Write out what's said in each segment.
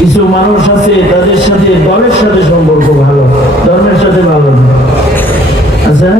কিছু মানুষ আছে, তাদের সাথে দলের সাথে সম্পর্ক ভালো, ধর্মের সাথে ভালো না। আচ্ছা?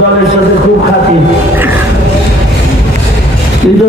দলের সাথে খুব খাতির কিন্তু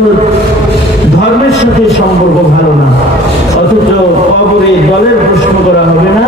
ধর্মের সাথে সম্পর্ক ভালো না। অথচ কবরে দলের প্রশ্ন করা হবে না,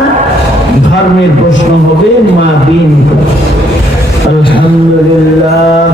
ধর্মের প্রশ্ন হবে মা দিন। আলহামদুলিল্লাহ।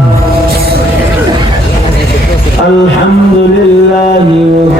আলহামদুলিল্লাহ।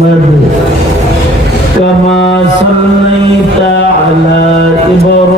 محمد كما صليت على إبراهيم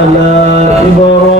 على إبراهيم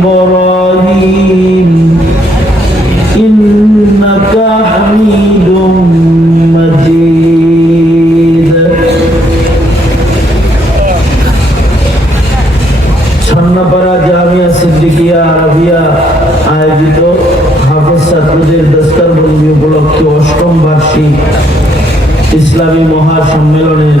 ইসলামী মহাসম্মেলনের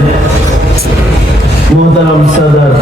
মোহতারাম সাদার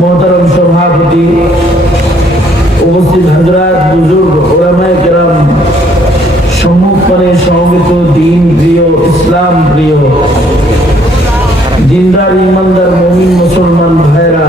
মোহতারাম সভাপতি প্রিয় মুসলমান ভাইরা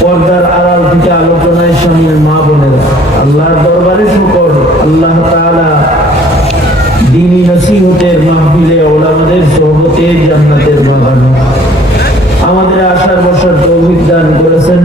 পর্দার থেকে আলোচনায় সামিল মা বোনেরা, আল্লাহর দরবারে শুকর, আল্লাহ তাআলা দিনী নসিহতের মাহফিলে ওলামাদের সোহবতে জান্নাতের বাগানো। আমাদের আশার বসার তৌফিক দান করেছেন।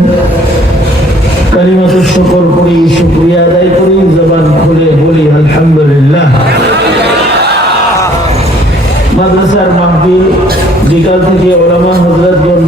কালিমাতুর শুকর করি, শুক্রিয়া আদায় করি, জবান খুলে বলি, আলহামদুলিল্লাহ। মাদ্রাসার মাহফিল বিকাল থেকে ওলামা হজরতগণ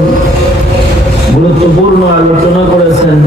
গুরুত্বপূর্ণ আলোচনা করেছেন।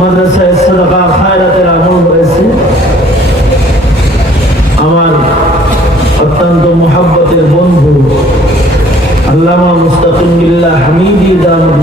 মাদ্রাসায় সদকা খায়রাতের আমল হয়েছে আমার অত্যন্ত মোহাব্বতের বন্ধু আল্লামা মুস্তাকিমুল্লাহ হামিদি দামদ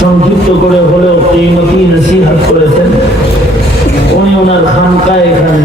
সংক্ষিপ্ত করে হলেও কিমতি নসিহত করেছেন। উনি ওনার খানকায় এখানে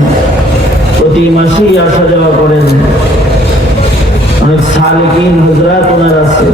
প্রতি মাসেই আসা যাওয়া করেন। অনেক সালেকিন হজরাত ওনার আছে।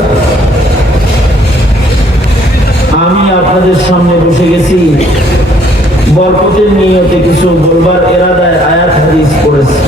আমি আপনাদের সামনে বসে গেছি। বরকতের নিয়তে কিছু বলবার এরাদায় আয়াত হাদিস করেছি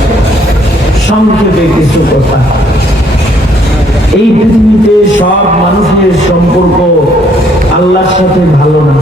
সংক্ষেপে কিছু কথা। এই পৃথিবীতে সব মানুষের সম্পর্ক আল্লাহর সাথে ভালো না।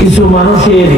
কিছু মানুষের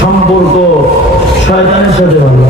সম্পর্ক শয়তানের সাথে ভালো।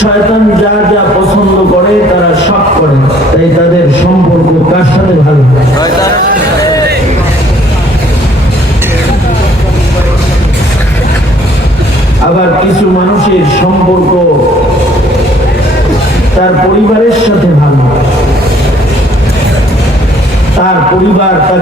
শয়তান যা যা পছন্দ করে, তারা সব করে, তাই তাদের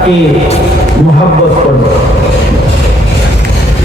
তাকে মোহাব্বত করে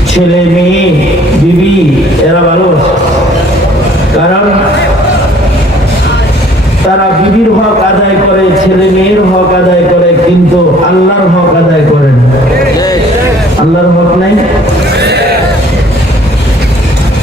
ছেলে, মেয়ে, বিবি, এরা ভালোবাসে। কারণ তারা বিবির হক আদায় করে, ছেলে মেয়ের হক আদায় করে, কিন্তু আল্লাহর হক আদায় করে না। আল্লাহর হক নাই?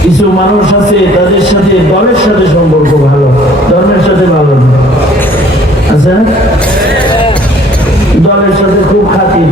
কিছু মানুষ আছে, তাদের সাথে দলের সাথে সম্পর্ক ভালো, ধর্মের সাথে ভালো না। না? দলের সাথে খুব খাতির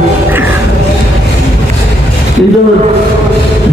কিন্তু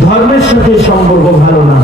ধর্মের সাথে সম্পর্ক ভালো না।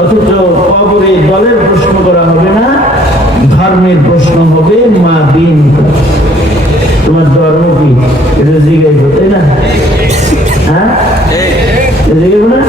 অথচ কবরে দলের প্রশ্ন করা হবে না, ধর্মের প্রশ্ন হবে, মা দিন। তোমার ধর্ম কি? এটা জিজ্ঞাসা তাই না? হ্যাঁ? জিজ্ঞাসা না?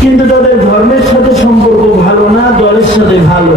কিন্তু তাদের ধর্মের সাথে সম্পর্ক ভালো না, দলের সাথে ভালো।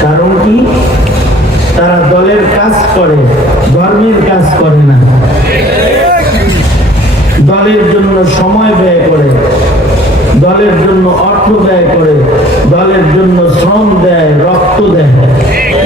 কারণ কি? তারা দলের কাজ করে, ধর্মের কাজ করে না। দলের জন্য সময় ব্যয় করে, দলের জন্য অর্থ ব্যয় করে, দলের জন্য শ্রম দেয়, রক্ত দেয়,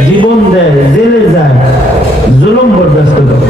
জীবন দেয়, জেলে যায়, জুলুম বরদাস্ত করে।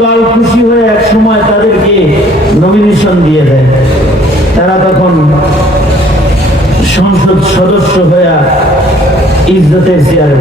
দল খুশি হয়ে এক সময় তাদেরকে নমিনেশন দিয়ে দেয়। তারা তখন সংসদ সদস্য হইয়া ইজ্জতের চেয়ারে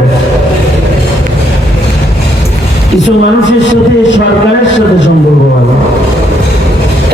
কিছু মানুষের সাথে সরকারের সাথে সম্পর্ক ভালো।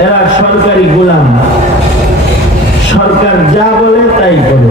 এরা সরকারি গোলাম সরকার যা বলে তাই করে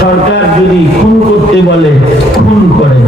সরকার যদি খুন করতে বলে খুন করে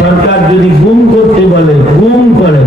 সরকার যদি গুম করতে বলে গুম করে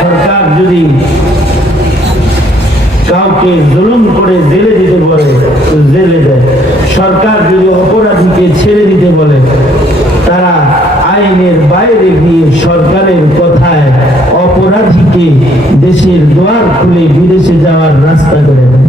সরকার যদি কাউকে জুলুম করে জেলে দিতে বলে তো জেলে দেয় সরকার যদি অপরাধীকে ছেড়ে দিতে বলে তারা আইনের বাইরে গিয়ে সরকারের কথায় অপরাধীকে দেশের দ্বার খুলে বিদেশে যাওয়ার রাস্তা করে দেয়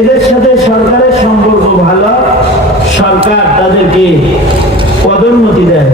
এদের সাথে সরকারের সম্পর্ক ভালো সরকার তাদেরকে পদোন্নতি দেয়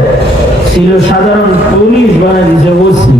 ছিল সাধারণ পুলিশ বানায় দিছে ওসি।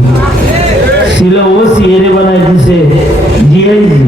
ছিল ওসি, এর বানায় দিছে ডিআইজি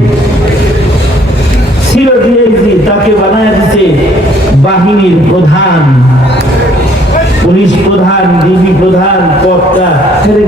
ছিল ডিআইজি তাকে বানায় দিছে বাহিনীর প্রধান। পুলিশ প্রধান, ডিবি প্রধান পদটা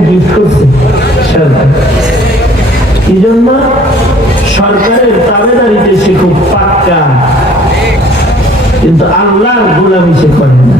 গিফট করছে। সরকার। কি জন্য? সরকারের তাবেদারিতে সে খুব পাক্কা। কিন্তু আল্লাহর গোলামি সে করে না।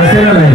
আছে না নাই?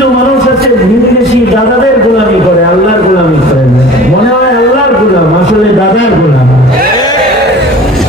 কিছু মানুষ আছে, বিদেশি দাদাদের গোলামি করে, আল্লাহর গোলামি করে। মনে হয় আল্লাহর গোলাম, আসলে দাদার গোলাম।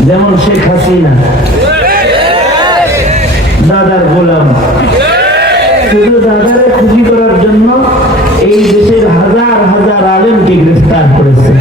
যেমন শেখ হাসিনা। দাদার গোলাম। শুধু দাদারে খুশি করার জন্য এই দেশের হাজার হাজার আলেমকে গ্রেফতার করেছে।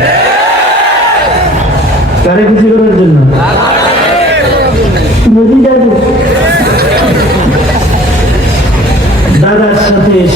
কারে খুশি করার জন্য?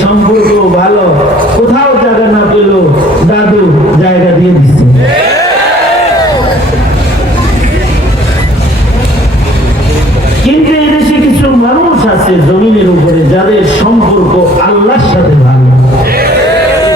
সম্পর্ক ভালো। কোথাও জায়গা না পেল দাদু জায়গা দিয়ে দিচ্ছে। কিন্তু এদেশে কিছু মানুষ আছে জমিনের উপরে যাদের সম্পর্ক আল্লাহর সাথে ভালো।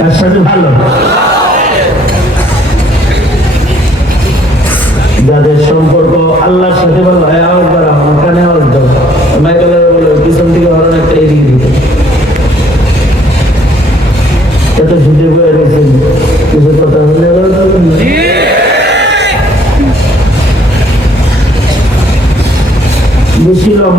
তার সাথে ভালো? যাদের সম্পর্ক আল্লাহর সাথে ভালো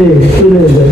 রে, তুলে দেয়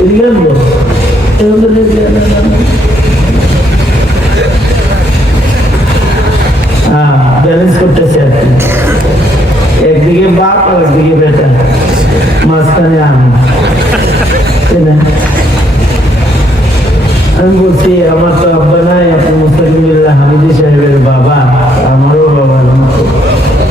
এদিকে আনব? এগুলো দেখলে আনা যাবে। হ্যাঁ ব্যালেন্স করতেছে আর কি একদিকে বাপ আর একদিকে বেটা মাঝখানে আমি তাই না? আমি বলছি আমার তো আব্বা নাই আপনি মুস্তাকিমুল্লাহ হামিদি সাহেবের বাবা আমারও বাবা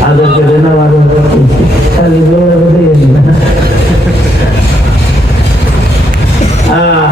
আদর করে না আমারও খালি বলে বলে গেলি না আহ,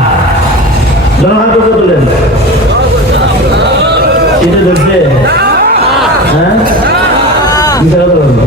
জনহাত কত তোলেন এটা ধরছে হ্যাঁ মিথ্যা কথা বলছে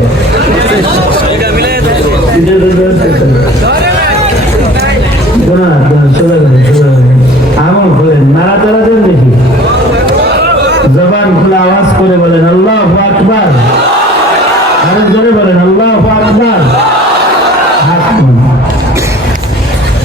এটা ধরছে শোনা সোজা করে সোজা করে আমল খোলেন নাড়া তাড়া দেন দেখি জবান খোলা আওয়াজ করে বলেন আল্লাহ আকবার আরও জোরে বলেন, আল্লাহ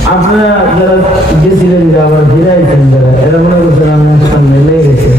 আপনারা যারা গেছিলেন যে আবার ফিরে আইছেন যারা, এরা মনে করছেন আমার সামনে লেগে গেছে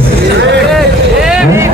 হ্যাঁ?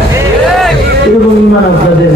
এরকম ইমান আপনাদের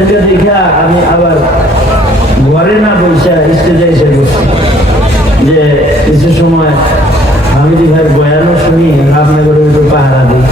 আপনারা দেখা আমি আবার ঘরে না বসে স্টেজে এসে বসছি যে কিছু সময় হামিদি ভাই বয়ানও শুনি, রামনগরের একটু পাহারা দিই।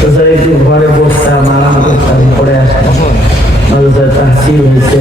তো স্যার, একটু ঘরে বসতাম, আরাম করতাম পরে আসতাম। তাহসিল হয়েছে।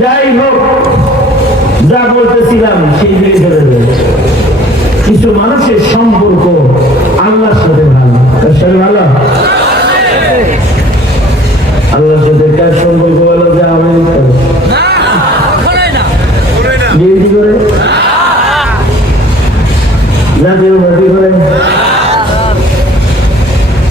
যাই হোক, যা বলতেছিলাম সেই দিকে যাবে। কিছু মানুষের সম্পর্ক আল্লাহর সাথে ভালো। কার সাথে ভালো? আল্লাহর সাথে কার সম্পর্ক ভালো যে আমি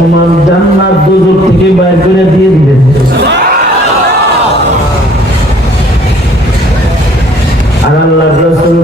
সমান জান্নাত দুজক থেকে বাইর করে দিয়ে দিবেন আর আল্লাহ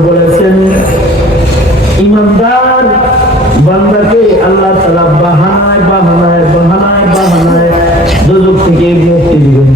বলেছেন, ইমানদার বান্দাকে আল্লাহ তাআলা বাহানায় বাহানায় বাহানায় বাহানায় দুজক থেকে মুক্তি দিবেন।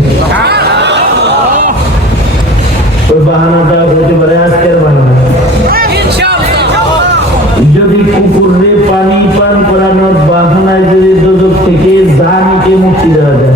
ওই বাহানাটা হতে পারে আজকের বাহানা যদি কুকুরে জানিকে মুক্তি দেওয়া যায়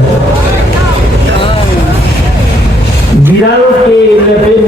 বিড়ালকে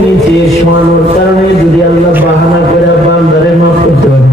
নিচে শোয়ানোর কারণে যদি আল্লাহ বাহানা করে বান্দারে মাফ করতে পারে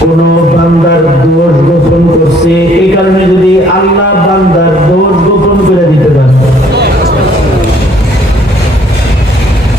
কোন বান্দার দোষ গোপন করছে এই কারণে যদি আল্লাহ বান্দার দোষ গোপন করে দিতে পারে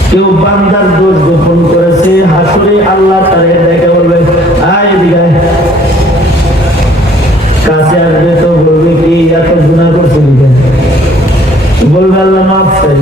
কেউ বান্দার দোষ গোপন করেছে হাসুরে আল্লাহ তারে দেখে বলবে আয় এদিকে আয়। কাছে আসবে তো বলবে কি, এত গুণা করছে দিকে বলবে আল্লাহ, মাফ চাই।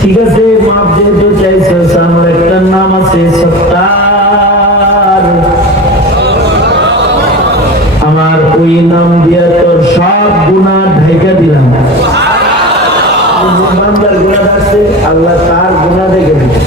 ঠিক আছে, মাফ যেহেতু চাইছে আমার একটা নাম আছে, সত্তার। আমার ওই নাম দিয়া তোর সব গুণা ঢাইকা দিলাম। বান্দার গুণা থাকছে আল্লাহ তার গুণা দেখে দিবে।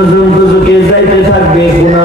দুজন দোজকে যাইতে থাকবে গুনাহ